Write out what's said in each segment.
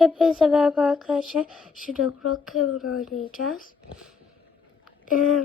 Hepinize merhaba arkadaşlar. Şimdi Brookhaven oynayacağız. Ee,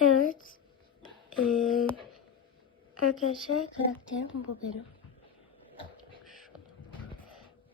evet. Ee, arkadaşlar karakterim bu benim.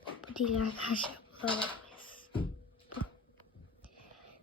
Bu değil arkadaşlar. Bu alamayız. Bu.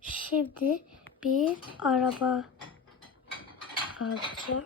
Şimdi bir araba alacağım.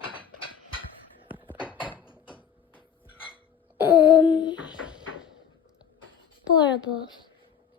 Bu araba olsun.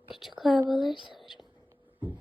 Küçük arabaları severim.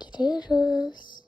Gidiyoruz.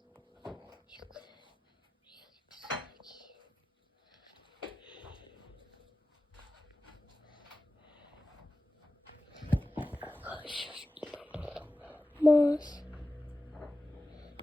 İnanılmaz.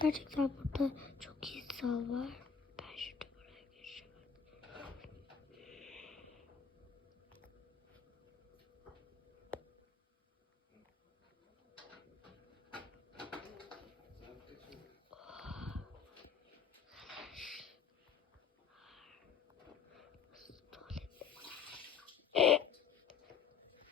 Gerçekten burada çok insan var.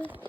Geldi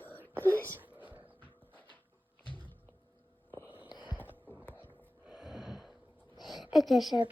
arkadaşlar.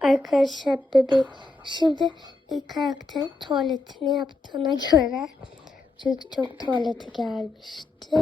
Arkadaşlar bebeğim şimdi karakter tuvaletini yaptığına göre çünkü çok tuvaleti gelmişti.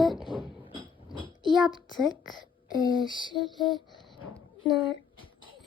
Yaptık. Ee, şimdi ner,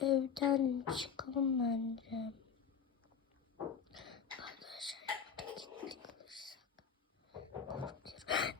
evden çıkalım bence.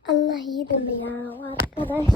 Allah mi ya arkadaş?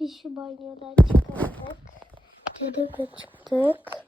Bir şu banyodan çıkardık. Dedik çıktık.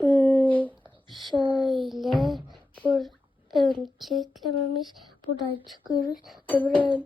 Hmm, şöyle bur ön kilitlememiş. Buradan çıkıyoruz. Öbür ev,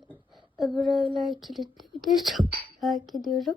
öbür evler kilitli. Bir de çok merak ediyorum.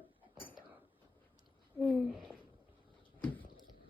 Hmm.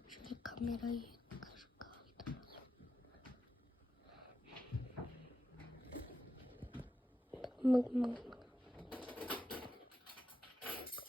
Şöyle kamerayı yukarı kaldıralım. Mık mık.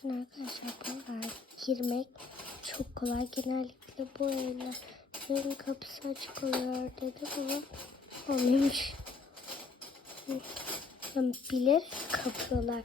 Arkadaşlar buralar girmek çok kolay. Genellikle bu evlerin kapısı açık oluyor dedim ama olmamış. Yani bilerek kapıyorlar.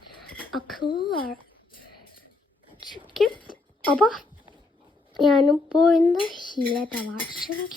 Akıllılar. Ama yani bu oyunda hile de var. Çünkü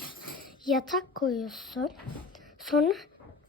yatak koyuyorsun. Sonra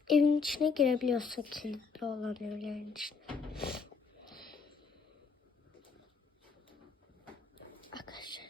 evin içine girebiliyorsun kilitli olan evlerin içine. Arkadaşlar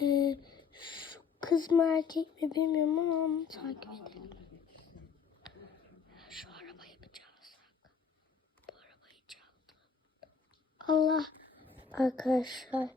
eee, şu kız mı erkek mi bilmiyorum ama onu takip edelim. Şu arabayı mı çalsak? Bu arabayı çaldı. Allah arkadaşlar.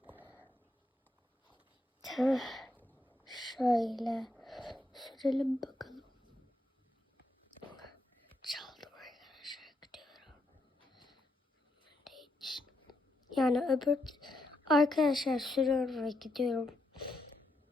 Şöyle sürelim bakalım. Çaldım arkadaşlar gidiyorum. Hiç yani öbür arkadaşlar sürüyorum ve gidiyorum.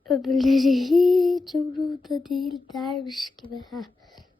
Öbürleri hiç umurumda değil dermiş gibi. Heh,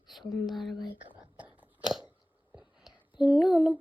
sonunda arabayı kapattı. Çünkü onu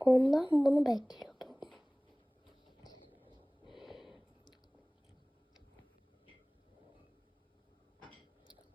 ondan bunu bekliyordum.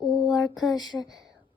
O arkadaşlar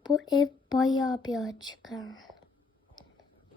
bu ev bayağı bir açık ha.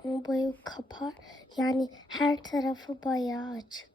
Ama bu kapar. Yani her tarafı bayağı açık.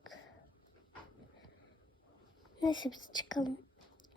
Neyse biz çıkalım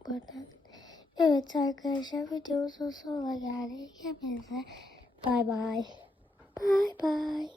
buradan. Evet arkadaşlar videomuzun sonuna geldik. Hepinize bay bay. Bay bay.